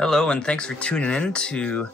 Hello, and thanks for tuning in to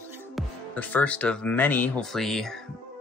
the first of many, hopefully,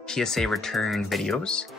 PSA return videos.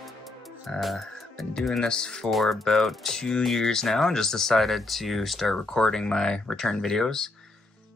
Uh, I've been doing this for about two years now and just decided to start recording my return videos.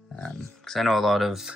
Because um, I know a lot of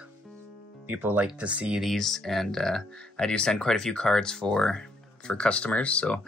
people like to see these, and uh, I do send quite a few cards for for customers, so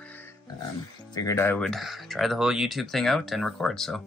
um, figured I would try the whole YouTube thing out and record. So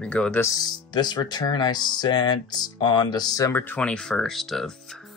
we go. This this return I sent on December 21st of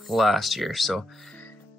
last year, so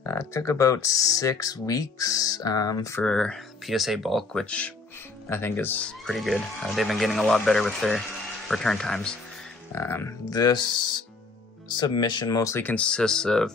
uh, took about six weeks um, for PSA bulk, which I think is pretty good. Uh, they've been getting a lot better with their return times. Um, this submission mostly consists of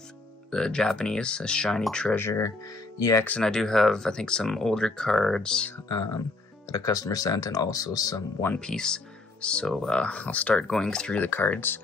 the Japanese, a Shiny Treasure EX, and I do have, I think, some older cards um, that a customer sent, and also some One Piece. So uh, I'll start going through the cards.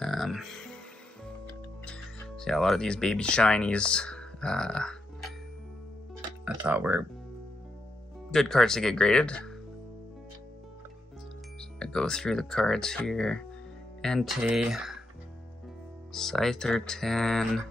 Um, so yeah, a lot of these baby shinies uh, I thought were good cards to get graded. So I go through the cards here. Entei, Scyther 10,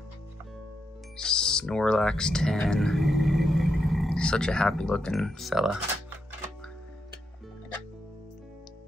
Snorlax 10. Such a happy looking fella.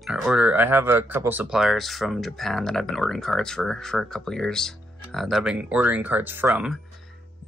Our order, I have a couple suppliers from Japan that I've been ordering cards for for a couple years. Uh, that I've been ordering cards from,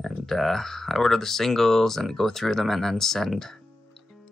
and uh, I order the singles and go through them and then send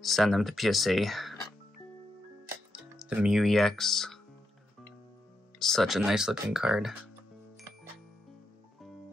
send them to PSA. The Mew EX. Such a nice looking card.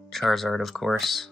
Charizard, of course.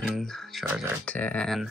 Ten, Charizard 10.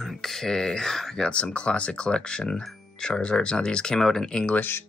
Okay, we got some classic collection Charizards. Now these came out in English.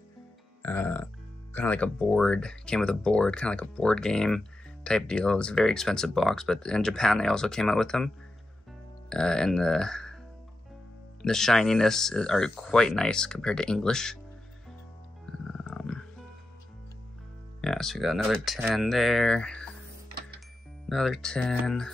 Uh, kind of like a board, came with a board, kind of like a board game type deal. It was a very expensive box, but in Japan they also came out with them. Uh, and the the shininess is, are quite nice compared to English. Um, yeah, so we got another 10 there, another 10.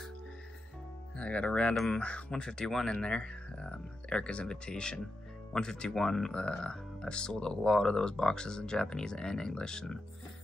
I got a random 151 in there, um, Erica's Invitation. 151, uh, I've sold a lot of those boxes in Japanese and English, and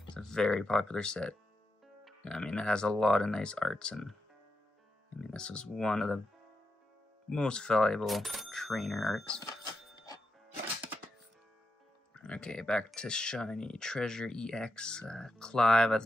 it's a very popular set. I mean, it has a lot of nice arts, and I mean, this was one of the most valuable trainer arts. Okay, back to Shiny Treasure EX uh, Clive. I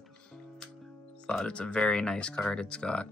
it's a very nice card. It's got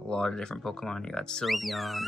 a lot of different Pokemon. You got Sylveon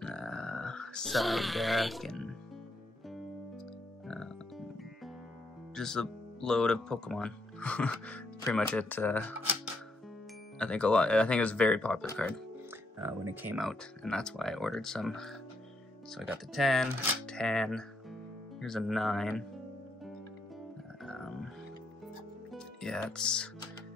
and uh, Psyduck and um, just a load of Pokemon. Pretty much it. Uh, I think a lot. I think it was a very popular card uh, when it came out, and that's why I ordered some. So I got the 10, 10. Here's a 9. Um, yeah, it's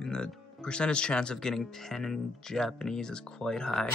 the percentage chance of getting 10 in Japanese is quite high.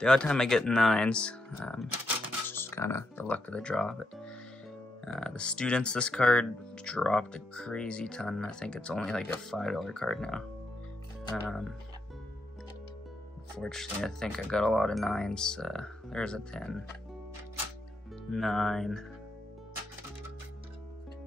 The odd time I get 9s, um, it's just kind of the luck of the draw, but uh, the students, this card dropped a crazy ton. I think it's only like a $5 card now. Um, unfortunately, I think I got a lot of 9s. Uh, there's a 10. 9.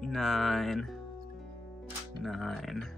9. 9.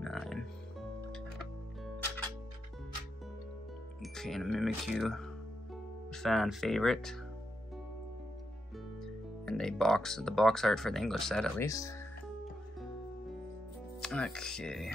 9. Okay, and a Mimikyu fan favorite. And they box, the box art for the English set at least. Okay,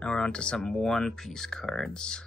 now we're on to some One Piece cards.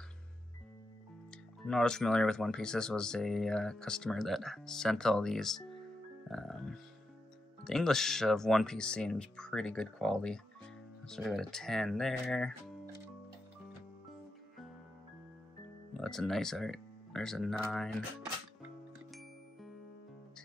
I'm not as familiar with One Piece. This was a uh, customer that sent all these. Um, the English of One Piece seems pretty good quality. So we got a 10 there. Well, that's a nice art. There's a 9.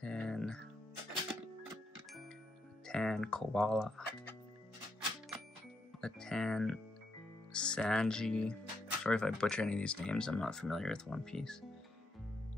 10. 10 Koala. A 10 Sanji. Sorry if I butcher any of these names, I'm not familiar with One Piece.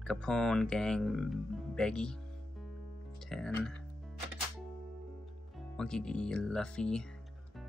Capone Gang Beggy. 10. Monkey D. Luffy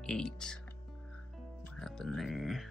eight. What happened there?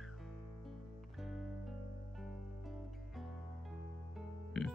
Hmm.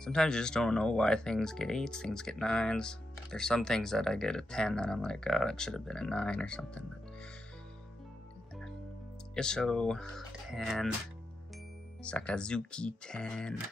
Sometimes you just don't know why things get eights, things get nines. There's some things that I get a 10 that I'm like, oh, it should have been a nine or something. But 10, Sakazuki 10,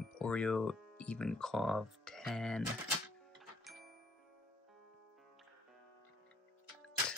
Emporio Ivankov 10.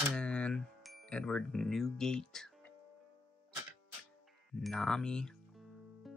10, Edward Newgate, Nami.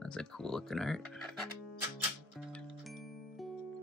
That's a cool looking art.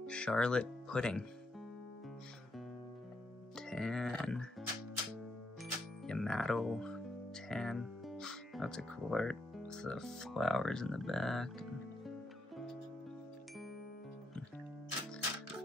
Charlotte Pudding. 10. Yamato 10. That's a cool art with the flowers in the back.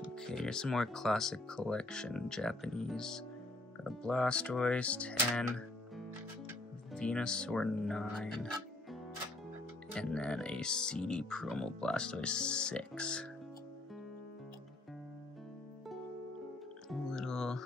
Okay, here's some more classic collection Japanese. A Blastoise 10, Venusaur 9, and then a CD promo Blastoise 6. Little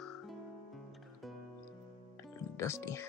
dusty.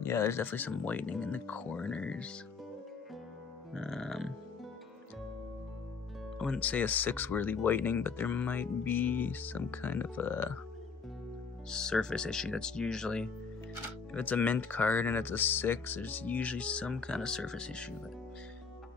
Yeah, there's definitely some whitening in the corners. Um, I wouldn't say a six worthy whitening, but there might be some kind of a surface issue that's usually if it's a mint card and it's a six, there's usually some kind of surface issue. But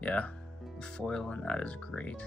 yeah, the foil on that is great.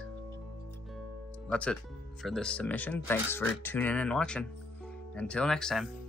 That's it for this submission. Thanks for tuning in and watching. Until next time.